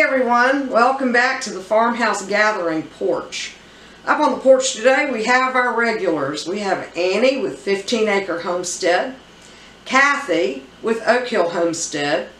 Hey everyone, welcome back to the Farmhouse Gathering porch. Up on the porch today we have our regulars. We have Annie with 15 Acre Homestead, Kathi with Oak Hill Homestead,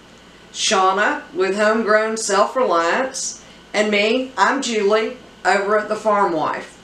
Shawna with Homegrown Self-Reliance, and me, I'm Julie, over at the Farm Wife.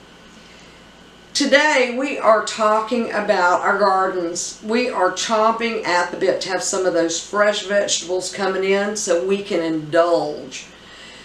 Today we are talking about our gardens. We are chomping at the bit to have some of those fresh vegetables coming in so we can indulge.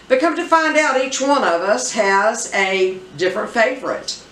But come to find out each one of us has a different favorite.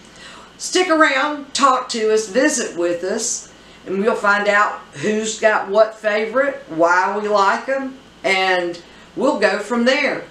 Stick around, talk to us, visit with us, and we'll find out who's got what favorite, why we like them, and we'll go from there.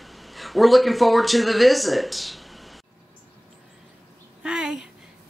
We're looking forward to the visit.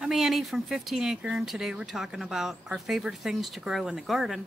I'm Annie from 15 Acre and today we're talking about our favorite things to grow in the garden.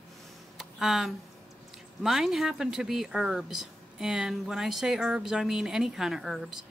Um, mine happen to be herbs and when I say herbs I mean any kind of herbs.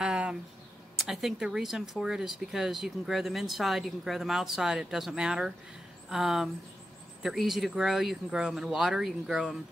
Um, I think the reason for it is because you can grow them inside, you can grow them outside, it doesn't matter. Um, they're easy to grow, you can grow them in water, you can grow them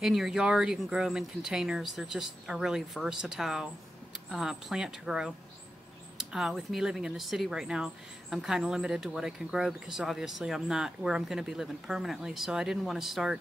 in your yard, you can grow them in containers. They're just a really versatile uh, plant to grow. Uh, with me living in the city right now, I'm kind of limited to what I can grow because obviously I'm not where I'm going to be living permanently. So I didn't want to start,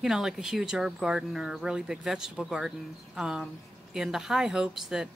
you know, like a huge herb garden or a really big vegetable garden um, in the high hopes that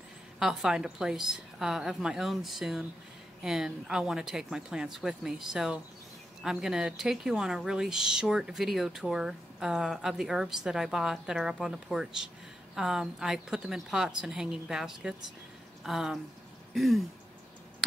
I'll find a place uh, of my own soon and I want to take my plants with me. So I'm going to take you on a really short video tour uh, of the herbs that I bought that are up on the porch. Um, I put them in pots and hanging baskets. Um,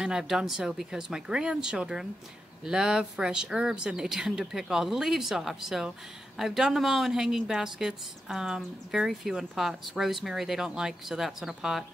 and I've done so because my grandchildren love fresh herbs and they tend to pick all the leaves off. So I've done them all in hanging baskets, um, very few in pots. Rosemary they don't like, so that's in a pot.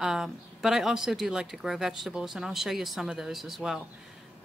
Um, but I also do like to grow vegetables, and I'll show you some of those as well.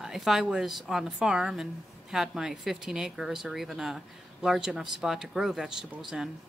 Uh, if I was on the farm and had my 15 acres or even a large enough spot to grow vegetables in,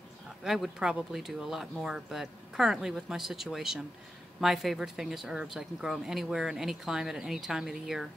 I would probably do a lot more, but currently with my situation, my favorite thing is herbs. I can grow them anywhere in any climate at any time of the year.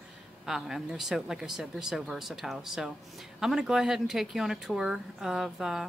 Uh, and they're so, like I said, they're so versatile. So I'm going to go ahead and take you on a tour of uh,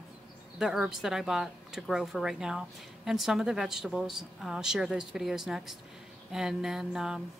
the herbs that I bought to grow for right now and some of the vegetables. I'll share those videos next. And then um,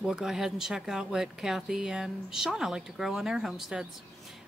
we'll go ahead and check out what Kathi and Shawna like to grow on their homesteads.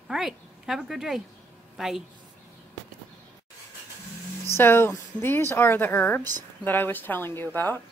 All right, have a good day. Bye. So these are the herbs that I was telling you about.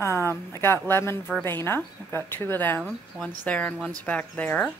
Um, I got lemon verbena. I've got two of them. One's there and one's back there.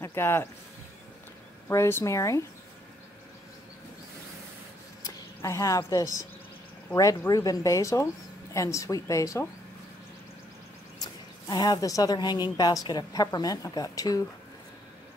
I've got rosemary. I have this red Rubin basil and sweet basil. I have this other hanging basket of peppermint. I've got two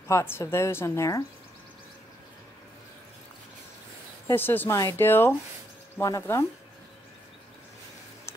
pots of those in there. This is my dill, one of them.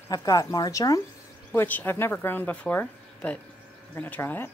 I've got marjoram, which I've never grown before, but we're going to try it.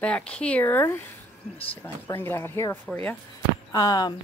Back here, let me see if I can bring it out here for you. Um,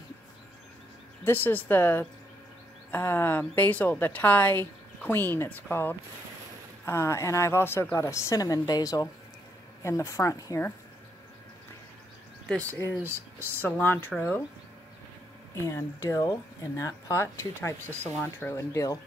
this is the uh, basil, the Thai Queen, it's called. Uh, and I've also got a cinnamon basil in the front here. This is cilantro and dill in that pot. Two types of cilantro and dill.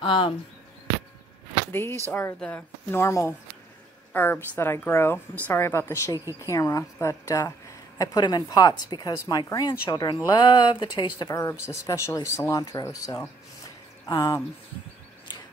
Um, these are the normal herbs that I grow. I'm sorry about the shaky camera, but uh, I put them in pots because my grandchildren love the taste of herbs, especially cilantro. So um,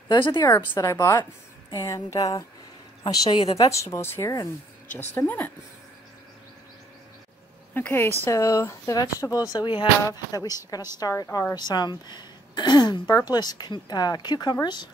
those are the herbs that I bought, and uh, I'll show you the vegetables here in just a minute. Okay, so the vegetables that we have that we're going to start are some burpless uh, cucumbers,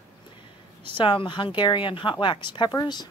some Hungarian hot wax peppers.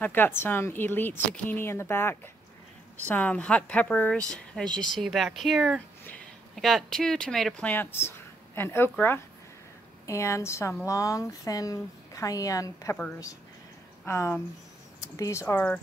I've got some elite zucchini in the back, some hot peppers, as you see back here. I got two tomato plants, an okra, and some long, thin cayenne peppers. Um, these are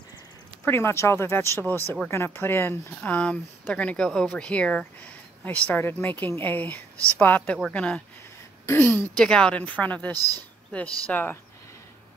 pretty much all the vegetables that we're going to put in. Um, they're going to go over here. I started making a spot that we're going to dig out in front of this this uh,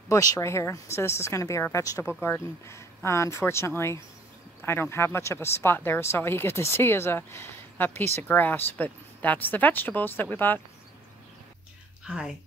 bush right here. So this is going to be our vegetable garden. Uh, unfortunately, I don't have much of a spot there, so all you get to see is a, a piece of grass, but that's the vegetables that we bought. Hi,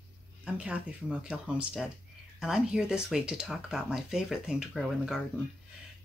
I'm Kathi from Oak Hill Homestead, and I'm here this week to talk about my favorite thing to grow in the garden,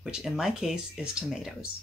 which in my case is tomatoes.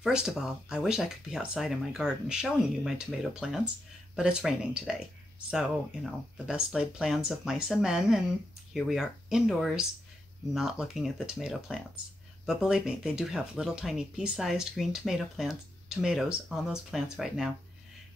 First of all, I wish I could be outside in my garden showing you my tomato plants, but it's raining today. So, you know, the best laid plans of mice and men, and here we are indoors, not looking at the tomato plants. But believe me, they do have little tiny pea-sized green tomato plants, tomatoes on those plants right now,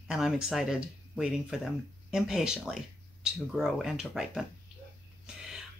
and I'm excited waiting for them impatiently to grow and to ripen.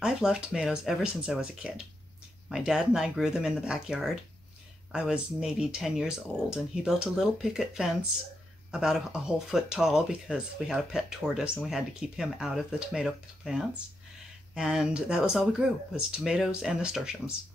I've loved tomatoes ever since I was a kid. My dad and I grew them in the backyard. I was maybe 10 years old, and he built a little picket fence about a, a, whole foot tall because we had a pet tortoise and we had to keep him out of the tomato plants. And that was all we grew, was tomatoes and nasturtiums.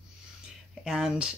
And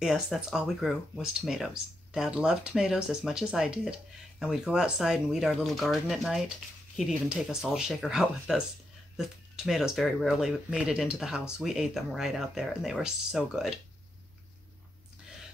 yes, that's all we grew was tomatoes. Dad loved tomatoes as much as I did, and we'd go outside and weed our little garden at night. He'd even take a salt shaker out with us. Tomatoes very rarely made it into the house. We ate them right out there, and they were so good.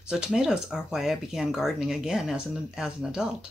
So tomatoes are why I began gardening again as an, as an adult.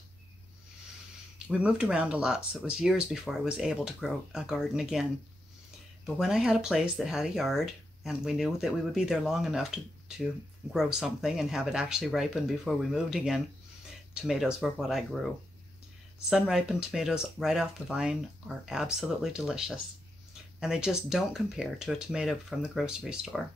We moved around a lot, so it was years before I was able to grow a garden again. But when I had a place that had a yard, and we knew that we would be there long enough to to grow something and have it actually ripen before we moved again, tomatoes were what I grew. Sun ripened tomatoes right off the vine are absolutely delicious, and they just don't compare to a tomato from the grocery store.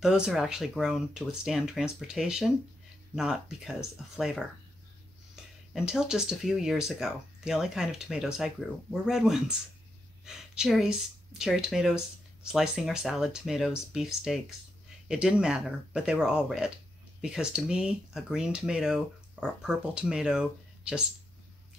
Those are actually grown to withstand transportation, not because of flavor. Until just a few years ago, the only kind of tomatoes I grew were red ones. Cherries, cherry tomatoes, slicing or salad tomatoes, beefsteaks, it didn't matter, but they were all red because to me, a green tomato or a purple tomato just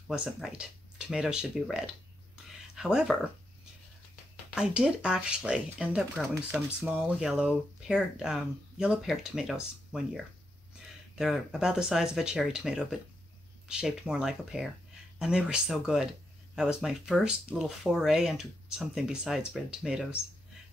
wasn't right. Tomatoes should be red. However, I did actually end up growing some small yellow pear, um, yellow pear tomatoes one year. They're about the size of a cherry tomato, but shaped more like a pear. And they were so good. That was my first little foray into something besides red tomatoes.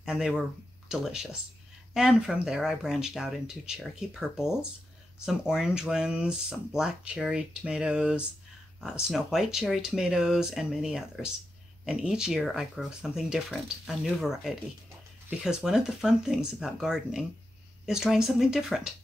And they were delicious. And from there, I branched out into Cherokee purples, some orange ones, some black cherry tomatoes, uh, snow white cherry tomatoes, and many others. And each year I grow something different, a new variety, because one of the fun things about gardening is trying something different.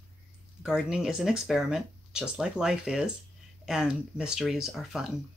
Gardening is an experiment, just like life is, and mysteries are fun.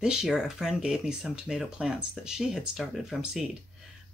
This year, a friend gave me some tomato plants that she had started from seed.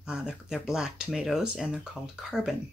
Uh, they're, they're black tomatoes and they're called carbon.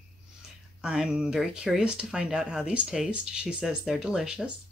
I'm very curious to find out how these taste. She says they're delicious,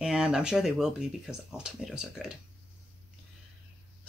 and I'm sure they will be because all tomatoes are good.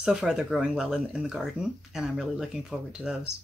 So far, they're growing well in, in the garden, and I'm really looking forward to those.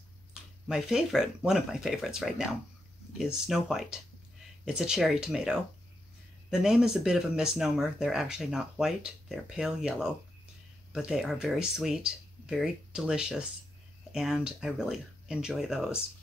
My favorite, one of my favorites right now, is Snow White. It's a cherry tomato. The name is a bit of a misnomer. They're actually not white, they're pale yellow, but they are very sweet, very delicious, and I really enjoy those.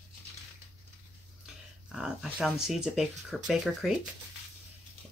Uh, I found the seeds at Baker, Baker Creek,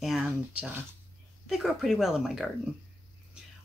and uh, they grow pretty well in my garden.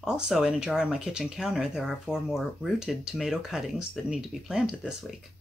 Also, in a jar on my kitchen counter, there are four more rooted tomato cuttings that need to be planted this week.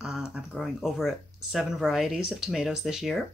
Uh, I'm growing over seven varieties of tomatoes this year.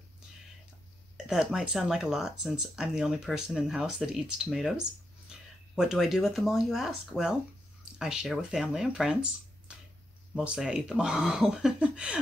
That might sound like a lot since I'm the only person in the house that eats tomatoes. What do I do with them all, you ask? Well, I share with family and friends. Mostly I eat them all.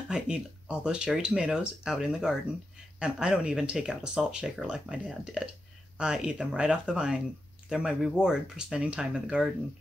I eat all those cherry tomatoes out in the garden, and I don't even take out a salt shaker like my dad did. I eat them right off the vine. They're my reward for spending time in the garden.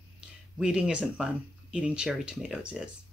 Weeding isn't fun. Eating cherry tomatoes is.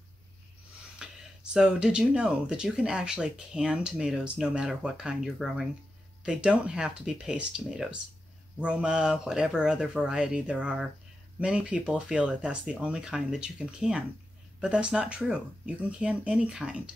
So did you know that you can actually can tomatoes no matter what kind you're growing? They don't have to be paste tomatoes. Roma, whatever other variety there are, Many people feel that that's the only kind that you can can, but that's not true. You can can any kind.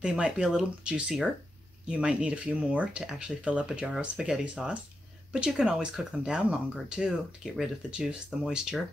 They might be a little juicier. You might need a few more to actually fill up a jar of spaghetti sauce, but you can always cook them down longer too to get rid of the juice, the moisture,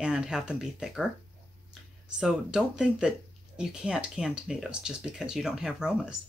and have them be thicker. So don't think that you can't can tomatoes just because you don't have Romas.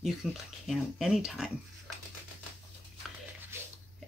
You can can anytime.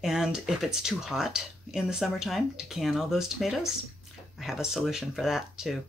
And if it's too hot in the summertime to can all those tomatoes, I have a solution for that too.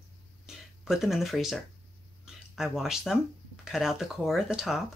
Put them in the freezer. I wash them, cut out the core at the top,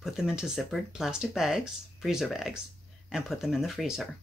put them into zippered plastic bags, freezer bags, and put them in the freezer.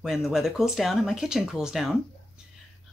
When the weather cools down and my kitchen cools down,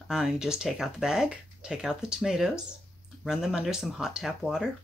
you just take out the bag, take out the tomatoes, run them under some hot tap water,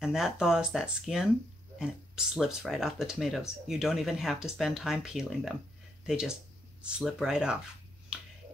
and that thaws that skin and it slips right off the tomatoes. You don't even have to spend time peeling them. They just slip right off.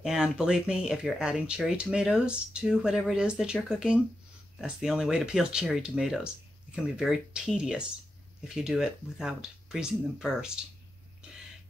And believe me, if you're adding cherry tomatoes to whatever it is that you're cooking, that's the only way to peel cherry tomatoes. It can be very tedious if you do it without freezing them first.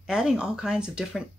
Adding all kinds of different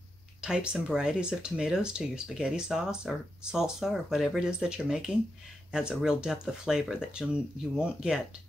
types and varieties of tomatoes to your spaghetti sauce or salsa or whatever it is that you're making adds a real depth of flavor that you you won't get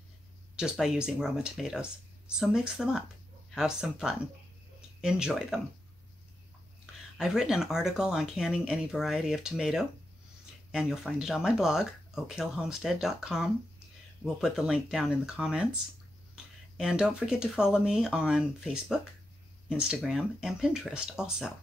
just by using Roma tomatoes. So mix them up. Have some fun. Enjoy them. I've written an article on canning any variety of tomato, and you'll find it on my blog, oakhillhomestead.com. We'll put the link down in the comments. And don't forget to follow me on Facebook, Instagram, and Pinterest also.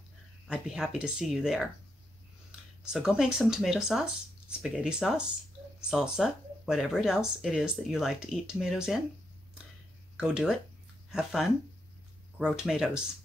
I'd be happy to see you there. So go make some tomato sauce, spaghetti sauce, salsa, whatever it else it is that you like to eat tomatoes in. Go do it. Have fun. Grow tomatoes.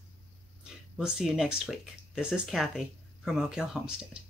We'll see you next week. This is Kathi from Oak Hill Homestead.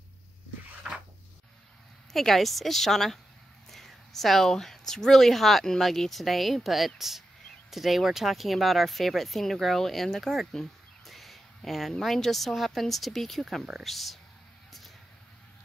Hey guys, it's Shawna. So it's really hot and muggy today, but today we're talking about our favorite thing to grow in the garden. And mine just so happens to be cucumbers.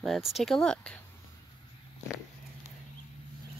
Let's take a look.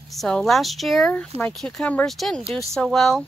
So last year my cucumbers didn't do so well.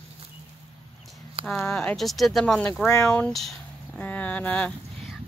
Uh, I just did them on the ground and uh,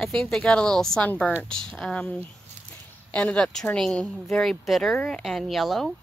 I think they got a little sunburnt. Um, ended up turning very bitter and yellow.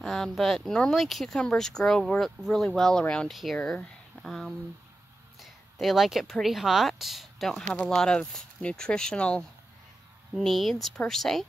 Um, but normally cucumbers grow re really well around here. Um, they like it pretty hot, don't have a lot of nutritional needs per se.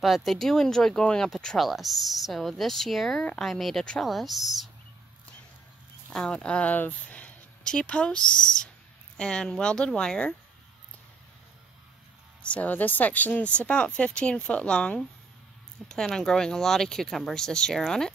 But they do enjoy going up a trellis. So this year I made a trellis out of T-posts and welded wire. So this section's about 15 foot long. I plan on growing a lot of cucumbers this year on it.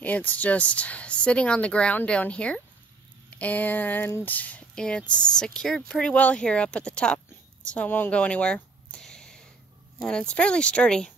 It's just sitting on the ground down here and it's secured pretty well here up at the top so it won't go anywhere. And it's fairly sturdy.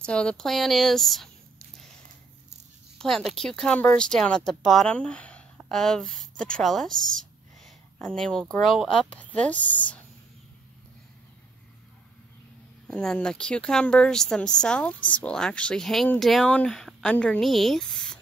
So the plan is plant the cucumbers down at the bottom of the trellis and they will grow up this and then the cucumbers themselves will actually hang down underneath.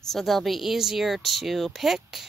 So they'll be easier to pick.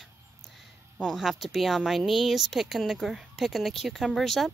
Won't have to be on my knees picking the picking the cucumbers up.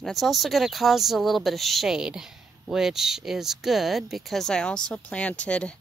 And it's also going to cause a little bit of shade which is good because I also planted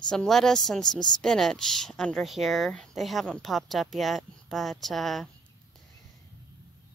some lettuce and some spinach under here. They haven't popped up yet, but uh,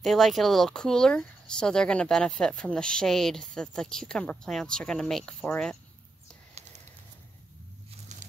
they like it a little cooler, so they're going to benefit from the shade that the cucumber plants are going to make for it.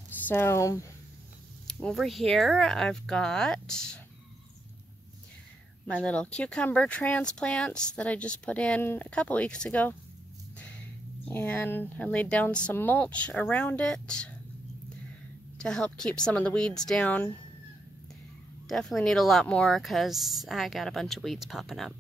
So over here I've got my little cucumber transplants that I just put in a couple weeks ago and I laid down some mulch around it to help keep some of the weeds down. Definitely need a lot more because I got a bunch of weeds popping up.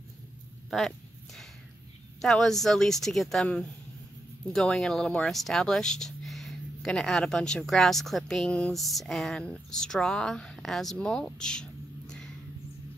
But that was at least to get them going and a little more established. Gonna add a bunch of grass clippings and straw as mulch.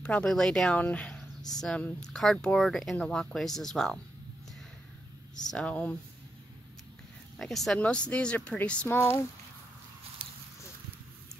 Probably lay down some cardboard in the walkways as well. So like I said, most of these are pretty small.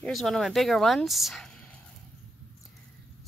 Here's one of my bigger ones.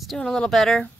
It's doing a little better.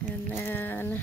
And then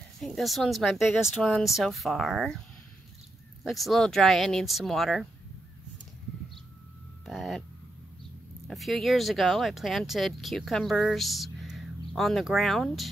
I think this one's my biggest one so far. Looks a little dry, I need some water. But a few years ago I planted cucumbers on the ground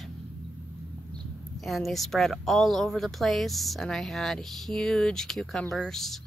and they spread all over the place and I had huge cucumbers.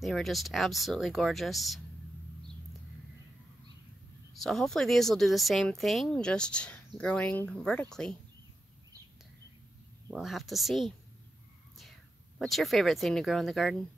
They were just absolutely gorgeous. So hopefully these will do the same thing, just growing vertically. We'll have to see. What's your favorite thing to grow in the garden?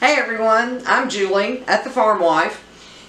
Hey everyone, I'm Julie at the Farm Wife,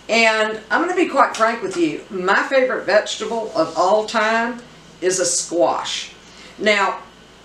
and I'm going to be quite frank with you. My favorite vegetable of all time is a squash. Now,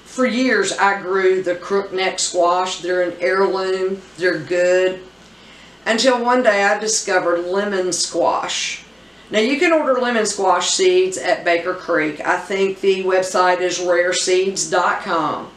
for years I grew the crookneck squash. They're an heirloom, they're good. Until one day I discovered lemon squash. Now you can order lemon squash seeds at Baker Creek. I think the website is rareseeds.com.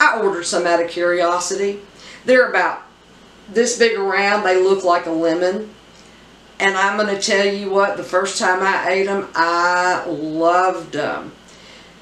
I ordered some out of curiosity. They're about this big around. They look like a lemon. And I'm going to tell you what, the first time I ate them, I loved them.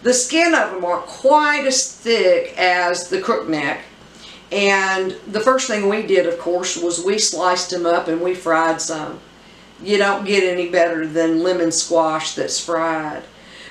The skin of them aren't quite as thick as the crookneck. And the first thing we did, of course, was we sliced them up and we fried some. You don't get any better than lemon squash that's fried.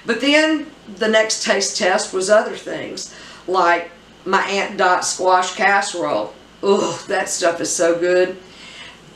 But then the next taste test was other things, like my Aunt Dot squash casserole. Ugh, that stuff is so good.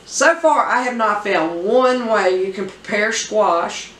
So far, I have not found one way you can prepare squash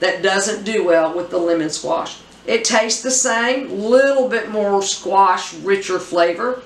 that doesn't do well with the lemon squash. It tastes the same, little bit more squash, richer flavor,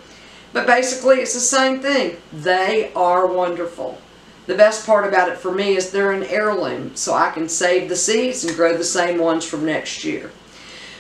but basically it's the same thing. They are wonderful. The best part about it for me is they're an heirloom, so I can save the seeds and grow the same ones from next year.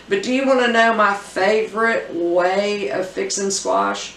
But do you want to know my favorite way of fixing squash?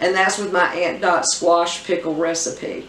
And that's with my Aunt Dot squash pickle recipe.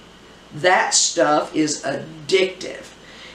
That stuff is addictive.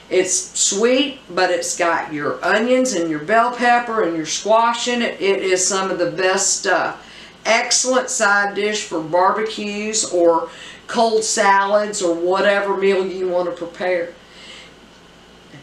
It's sweet, but it's got your onions and your bell pepper and your squash in it. It is some of the best stuff. Excellent side dish for barbecues or cold salads or whatever meal you want to prepare.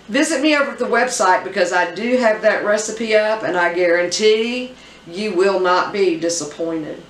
Visit me over at the website because I do have that recipe up and I guarantee you will not be disappointed.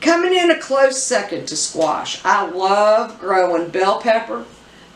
Coming in a close second to squash, I love growing bell pepper,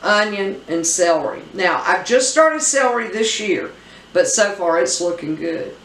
onion, and celery. Now, I've just started celery this year, but so far it's looking good.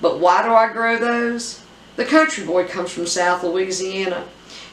But why do I grow those? The country boy comes from South Louisiana,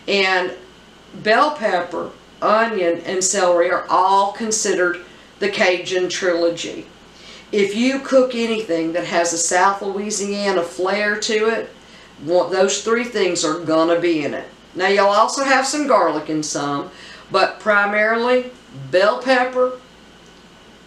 and bell pepper, onion, and celery are all considered the Cajun trilogy. If you cook anything that has a South Louisiana flair to it, those three things are going to be in it. Now you'll also have some garlic in some, but primarily bell pepper,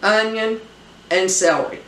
onion, and celery.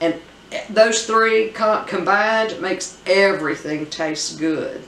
And those three combined makes everything taste good.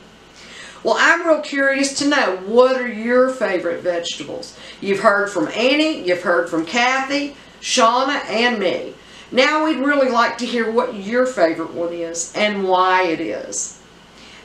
Well, I'm real curious to know, what are your favorite vegetables? You've heard from Annie, you've heard from Kathi, Shawna, and me. Now we'd really like to hear what your favorite one is and why it is.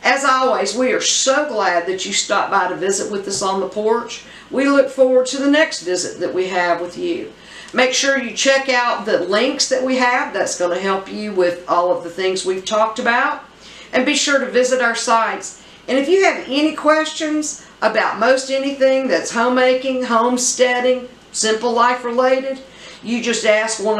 As always, we are so glad that you stopped by to visit with us on the porch. We look forward to the next visit that we have with you. Make sure you check out the links that we have. That's going to help you with all of the things we've talked about. And be sure to visit our sites. And if you have any questions about most anything that's homemaking, homesteading, simple life related, you just ask one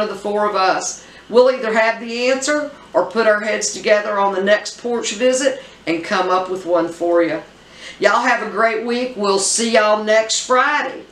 of the four of us. We'll either have the answer or put our heads together on the next porch visit and come up with one for you. Y'all have a great week. We'll see y'all next Friday.